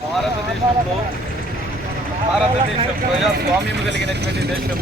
భారతదేశంలో భారతదేశం ప్రజాస్వామ్యం కలిగినటువంటి దేశం.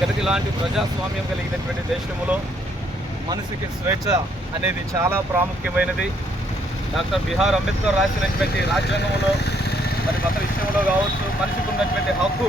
కనుక లాంటి ప్రజాస్వామ్యం కలిగినటువంటి దేశంలో మనిషికి స్వేచ్ఛ అనేది చాలా ప్రాముఖ్యమైనది. డాక్టర్ బిహార్ అంబేద్కర్ రాసినటువంటి రాజ్యాంగంలో మరి మత విషయంలో కావచ్చు మనిషికి ఉన్నటువంటి హక్కు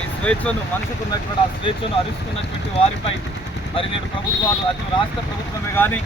ఈ స్వేచ్ఛను మనిషికి ఉన్నటువంటి ఆ స్వేచ్ఛను అరుస్తున్నటువంటి వారిపై మరి నేడు ప్రభుత్వాలు అటు రాష్ట్ర ప్రభుత్వమే కానీ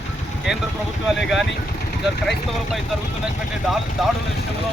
కేంద్ర ప్రభుత్వాలే కానీ క్రైస్తవులపై జరుగుతున్నటువంటి దాడు దాడుల విషయంలో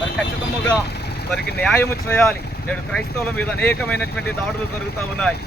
మరి ఖచ్చితంగా వారికి న్యాయం చేయాలి. నేడు క్రైస్తవుల మీద అనేకమైనటువంటి దాడులు జరుగుతూ ఉన్నాయి.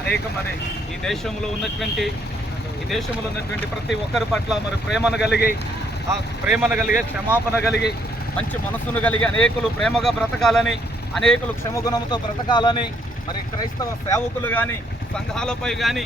అనేక మరి ఈ దేశంలో ఉన్నటువంటి ఈ దేశంలో ఉన్నటువంటి ప్రతి ఒక్కరి పట్ల మరి ప్రేమను కలిగి ఆ ప్రేమను కలిగి క్షమాపణ కలిగి మంచి మనసును కలిగి అనేకులు ప్రేమగా బ్రతకాలని అనేకులు క్షమగుణంతో బ్రతకాలని మరి క్రైస్తవ సేవకులు కానీ సంఘాలపై కానీ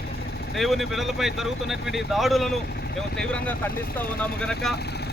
దేవుని బిడలపై జరుగుతున్నటువంటి దాడులను మేము తీవ్రంగా ఖండిస్తూ ఉన్నాము గనక.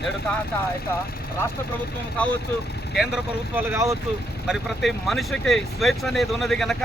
నేడు కాక ఇక రాష్ట్ర ప్రభుత్వం కావచ్చు కేంద్ర ప్రభుత్వాలు కావచ్చు మరి ప్రతి మనిషికి స్వేచ్ఛ అనేది ఉన్నది గనక.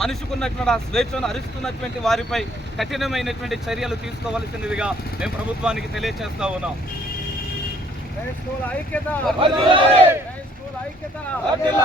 మనిషికి ఉన్నటువంటి ఆ స్వేచ్ఛను అరుస్తున్నటువంటి వారిపై కఠినమైనటువంటి చర్యలు తీసుకోవాల్సినదిగా మేము ప్రభుత్వానికి తెలియజేస్తా ఉన్నాం. ఐక్యత! ఐక్యత!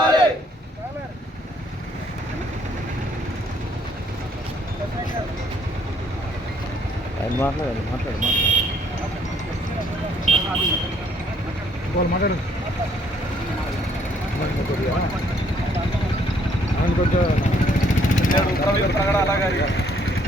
ఆయన మాట్లాడాలి మాట్లాడు మాట్లాడు. మాట్లాడు. ప్రగడాల గారి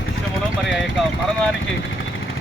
విషయంలో మరి ఆ యొక్క మరణానికి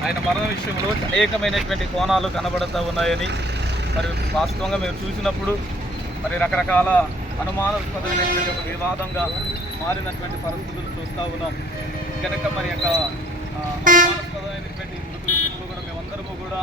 ఆయన మరణ విషయంలో అనేకమైనటువంటి కోణాలు కనబడుతూ ఉన్నాయని మరి వాస్తవంగా మేము చూసినప్పుడు మరి రకరకాల అనుమానాస్పదమైనటువంటి ఒక వివాదంగా మారినటువంటి పరిస్థితులు చూస్తూ ఉన్నాం. కనుక మరి యొక్క అనుమానాస్పదమైనటువంటి మృతి విషయంలో కూడా మేమందరము కూడా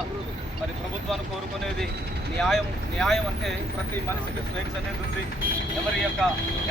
మరి ప్రభుత్వాన్ని కోరుకునేది న్యాయం న్యాయం అంటే ప్రతి మనిషికి స్వేచ్ఛ అనేది ఉంది. ఎవరి యొక్క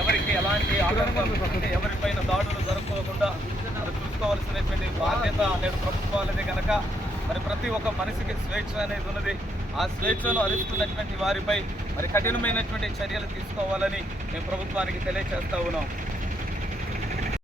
ఎవరికి ఎలాంటి ఆటంకాలు అంటే ఎవరిపైన దాడులు జరుపుకోకుండా మరి చూసుకోవాల్సినటువంటి బాధ్యత నేడు ప్రభుత్వాలది కనుక మరి ప్రతి ఒక్క మనిషికి స్వేచ్ఛ అనేది ఉన్నది. ఆ స్వేచ్ఛను అరిస్తున్నటువంటి వారిపై మరి కఠినమైనటువంటి చర్యలు తీసుకోవాలని మేము ప్రభుత్వానికి తెలియజేస్తా ఉన్నాం.